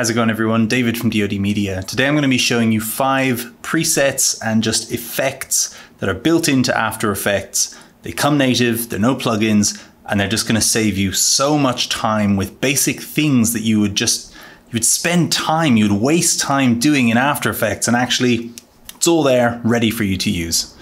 How's it going everyone? David from DoD Media. Today I'm going to be showing you five presets and just effects that are built into After Effects. They come native, they're no plugins, and they're just going to save you so much time with basic things that you would just, you would spend time, you would waste time doing in After Effects, and actually it's all there ready for you to use.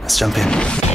Let's jump in.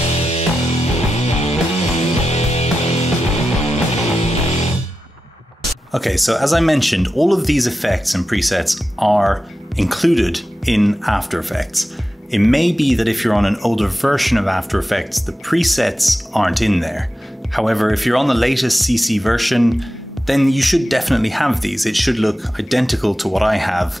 Okay, so as I mentioned, all of these effects and presets are included in After Effects. It may be that if you're on an older version of After Effects, the presets aren't in there. However, if you're on the latest CC version, then you should definitely have these. It should look identical to what I have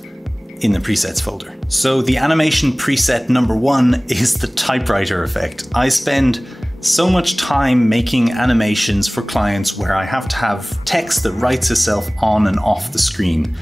in the presets folder. So the animation preset number one is the typewriter effect. I spend so much time making animations for clients where I have to have text that writes itself on and off the screen.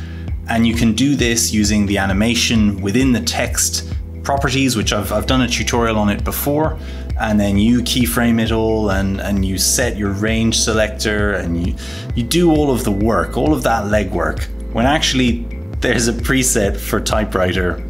And you can do this using the animation within the text properties, which I've, I've done a tutorial on it before. And then you keyframe it all and, and you set your range selector and you, you do all of the work, all of that legwork, when actually there's a preset for typewriter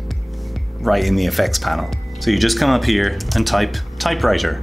right in the effects panel. So you just come up here and type typewriter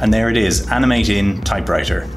and there it is, animate in typewriter.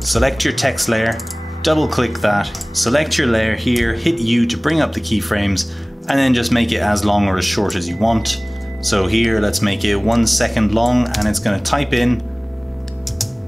Select your text layer, double click that, select your layer here, hit U to bring up the keyframes, and then just make it as long or as short as you want. So here, let's make it one second long, and it's gonna type in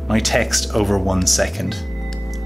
my text over one second.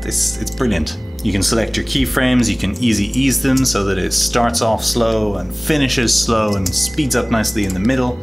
This, it's brilliant. You can select your keyframes, you can easy ease them so that it starts off slow and finishes slow and speeds up nicely in the middle.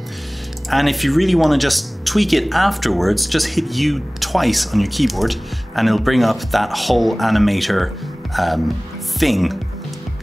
And if you really want to just tweak it afterwards, just hit U twice on your keyboard and it'll bring up that whole animator um, thing.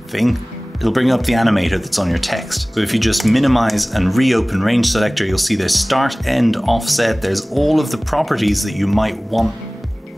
Thing? It'll bring up the animator that's on your text. So if you just minimize and reopen range selector, you'll see there's start, end, offset. There's all of the properties that you might want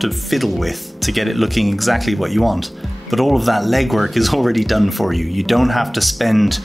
to fiddle with to get it looking exactly what you want. But all of that legwork is already done for you. You don't have to spend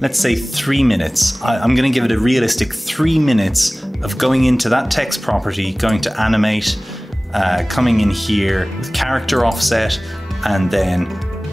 let's say three minutes. I, am going to give it a realistic three minutes of going into that text property, going to animate, uh, coming in here with character offset, and then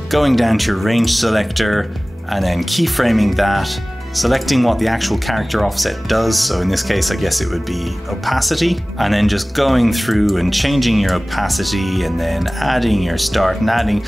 going down to your range selector, and then keyframing that, selecting what the actual character offset does. So in this case, I guess it would be opacity, and then just going through and changing your opacity, and then adding your start and adding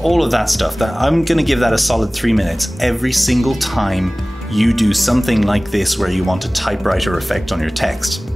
all of that stuff. That I'm going to give that a solid three minutes every single time you do something like this where you want a typewriter effect on your text.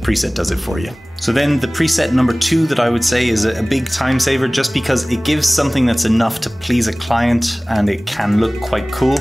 Preset does it for you. So then the preset number two that I would say is a big time saver just because it gives something that's enough to please a client and it can look quite cool.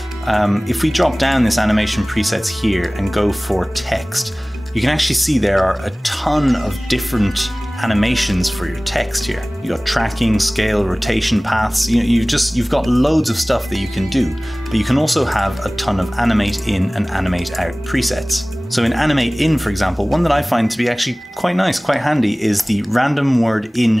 Um, if we drop down this animation presets here and go for text, you can actually see there are a ton of different animations for your text here. You got tracking, scale, rotation paths. You know, you've just you've got loads of stuff that you can do, but you can also have a ton of animate in and animate out presets. So in animate in, for example, one that I find to be actually quite nice, quite handy, is the random word in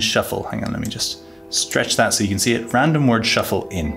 shuffle. Hang on, let me just stretch that so you can see it. Random word shuffle in.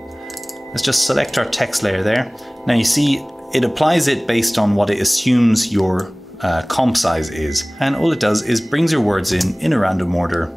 Let's just select our text layer there. Now you see it applies it based on what it assumes your uh, comp size is. And all it does is brings your words in in a random order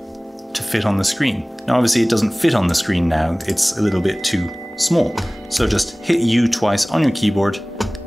to fit on the screen. Now obviously it doesn't fit on the screen now, it's a little bit too small. So just hit U twice on your keyboard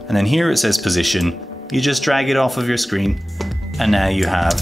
and then here it says position. You just drag it off of your screen and now you have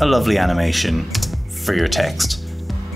a lovely animation for your text.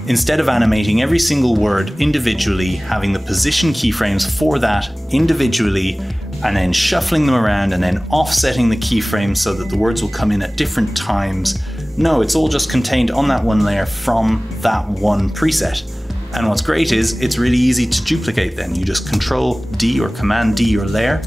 Instead of animating every single word individually, having the position keyframes for that individually and then shuffling them around and then offsetting the keyframes so that the words will come in at different times. No, it's all just contained on that one layer from that one preset. And what's great is it's really easy to duplicate then. You just control D or command D your layer,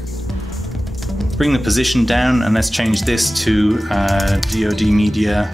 bring the position down and let's change this to uh, DoD Media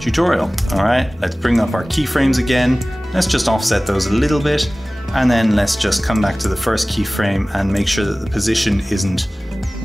tutorial. All right, let's bring up our keyframes again. Let's just offset those a little bit and then let's just come back to the first keyframe and make sure that the position isn't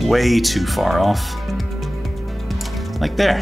way too far off. Like there.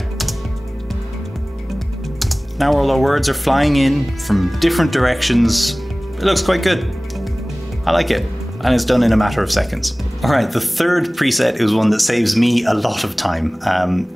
Now all our words are flying in from different directions. It looks quite good. I like it. And it's done in a matter of seconds. All right, the third preset is one that saves me a lot of time. Um,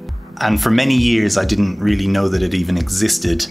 And for many years, I didn't really know that it even existed.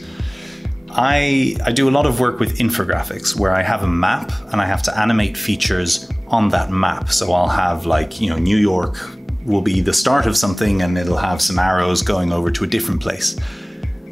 I, I do a lot of work with infographics where I have a map and I have to animate features on that map. So I'll have like, you know, New York will be the start of something and it'll have some arrows going over to a different place.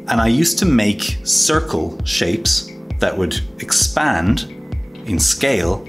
And I used to make circle shapes that would expand in scale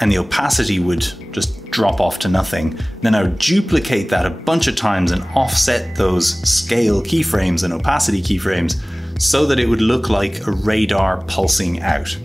and the opacity would just drop off to nothing. Then I would duplicate that a bunch of times and offset those scale keyframes and opacity keyframes so that it would look like a radar pulsing out.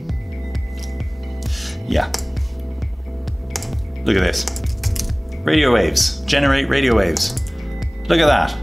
Yeah. Look at this. Radio waves. Generate radio waves. Look at that.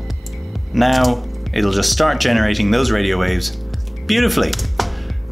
Now it'll just start generating those radio waves beautifully.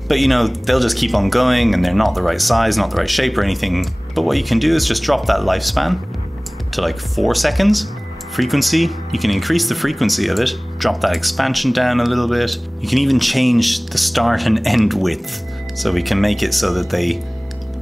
But you know, they'll just keep on going and they're not the right size, not the right shape or anything. But what you can do is just drop that lifespan to like four seconds. Frequency, you can increase the frequency of it, drop that expansion down a little bit. You can even change the start and end width. So we can make it so that they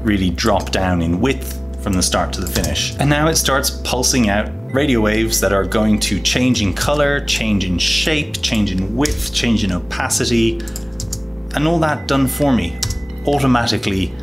really drop down in width from the start to the finish. And now it starts pulsing out radio waves that are going to change in color, change in shape, change in width, change in opacity, and all that done for me automatically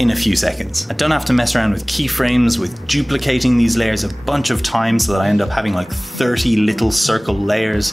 in a few seconds. I don't have to mess around with keyframes, with duplicating these layers a bunch of times so that I end up having like 30 little circle layers.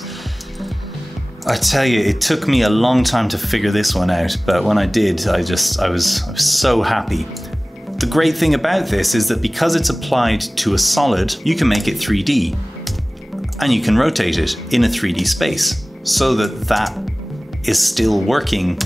I tell you, it took me a long time to figure this one out, but when I did, I just, I was, I was so happy. The great thing about this is that because it's applied to a solid, you can make it 3D and you can rotate it in a 3D space so that that is still working,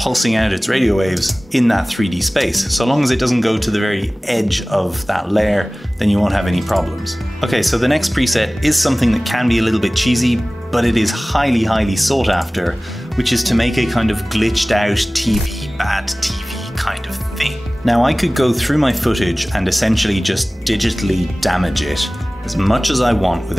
pulsing out its radio waves in that 3D space. So long as it doesn't go to the very edge of that layer, then you won't have any problems. Okay, so the next preset is something that can be a little bit cheesy, but it is highly, highly sought after, which is to make a kind of glitched out TV, bad TV kind of thing. Now I could go through my footage and essentially just digitally damage it as much as I want with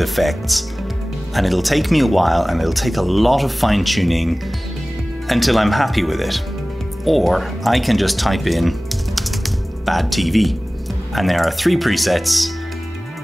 effects and it'll take me a while and it'll take a lot of fine tuning until I'm happy with it. Or I can just type in bad TV and there are three presets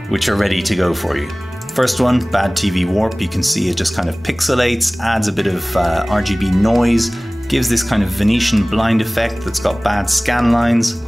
which are ready to go for you. First one, bad TV warp, you can see it just kind of pixelates, adds a bit of uh, RGB noise, gives this kind of Venetian blind effect that's got bad scan lines.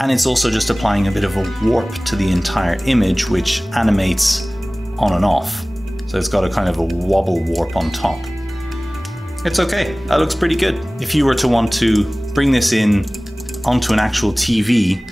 And it's also just applying a bit of a warp to the entire image, which animates on and off. So it's got a kind of a wobble warp on top. It's okay, that looks pretty good. If you were to want to bring this in onto an actual TV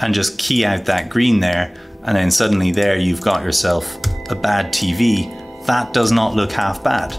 and just key out that green there, and then suddenly there you've got yourself a bad TV, that does not look half bad.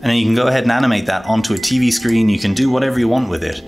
And then you can go ahead and animate that onto a TV screen, you can do whatever you want with it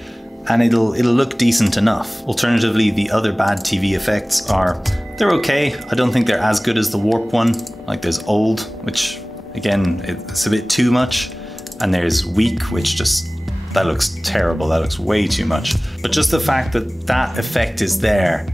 and it'll it'll look decent enough. Alternatively, the other bad TV effects are they're okay. I don't think they're as good as the warp one. Like there's old, which again it's a bit too much, and there's weak, which just that looks terrible. That looks way too much. But just the fact that that effect is there,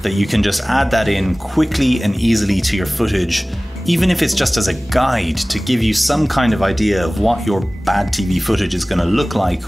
that you can just add that in quickly and easily to your footage even if it's just as a guide to give you some kind of idea of what your bad TV footage is going to look like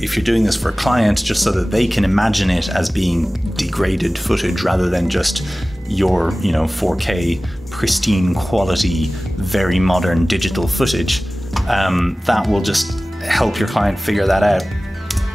if you're doing this for a client, just so that they can imagine it as being degraded footage rather than just your, you know, 4K pristine quality, very modern digital footage. Um, that will just help your client figure that out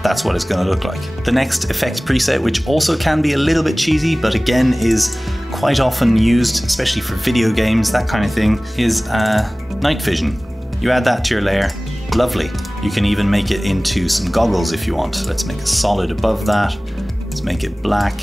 that's what it's going to look like. The next effect preset, which also can be a little bit cheesy, but again is quite often used, especially for video games, that kind of thing, is uh, night vision. You add that to your layer, lovely. You can even make it into some goggles if you want. Let's make a solid above that. Let's make it black.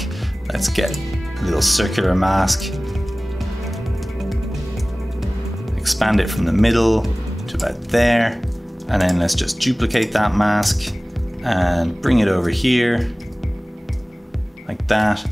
Let's get little circular mask. Expand it from the middle to about there. And then let's just duplicate that mask and bring it over here like that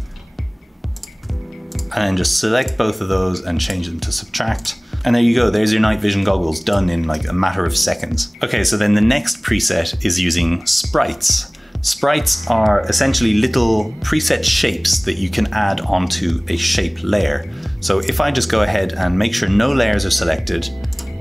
and then just select both of those and change them to subtract and there you go, there's your night vision goggles done in like a matter of seconds. Okay, so then the next preset is using sprites. Sprites are essentially little preset shapes that you can add onto a shape layer. So if I just go ahead and make sure no layers are selected,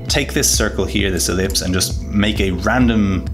take this circle here, this ellipse, and just make a random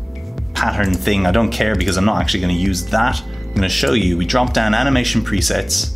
pattern thing. I don't care because I'm not actually going to use that. I'm going to show you, we drop down animation presets,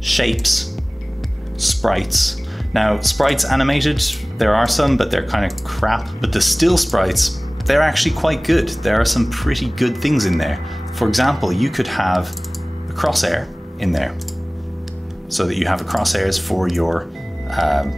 shapes, sprites. Now, sprites animated, there are some, but they're kind of crap. But the still sprites, they're actually quite good. There are some pretty good things in there. For example, you could have a crosshair in there so that you have a crosshairs for your um,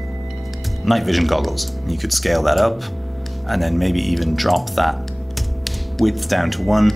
night vision goggles. You could scale that up and then maybe even drop that width down to one.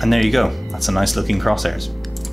And there you go. That's a nice looking crosshairs.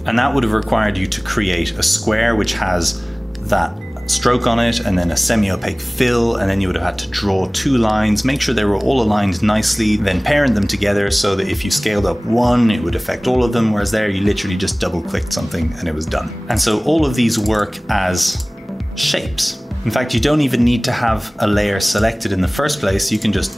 And that would have required you to create a square which has that stroke on it and then a semi-opaque fill and then you would have had to draw two lines make sure they were all aligned nicely then parent them together so that if you scaled up one it would affect all of them whereas there you literally just double clicked something and it was done and so all of these work as shapes in fact, you don't even need to have a layer selected in the first place. You can just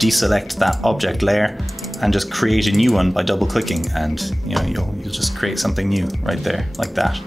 deselect that object layer and just create a new one by double clicking and you know you'll, you'll just create something new right there like that.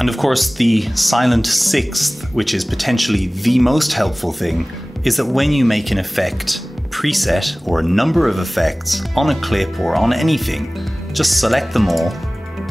And of course the silent sixth, which is potentially the most helpful thing, is that when you make an effect preset or a number of effects on a clip or on anything, just select them all,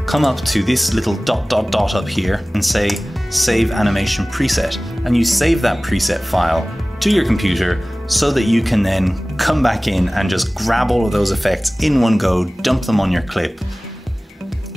come up to this little dot dot dot up here and say save animation preset. And you save that preset file to your computer so that you can then come back in and just grab all of those effects in one go, dump them on your clip,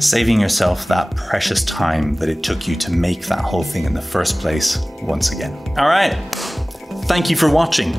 saving yourself that precious time that it took you to make that whole thing in the first place once again. All right, thank you for watching.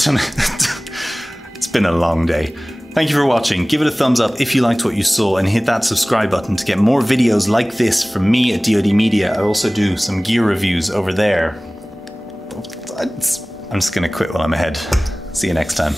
it's been a long day. Thank you for watching. Give it a thumbs up if you liked what you saw and hit that subscribe button to get more videos like this from me at DoD Media. I also do some gear reviews over there. I'm just gonna quit while I'm ahead. See you next time.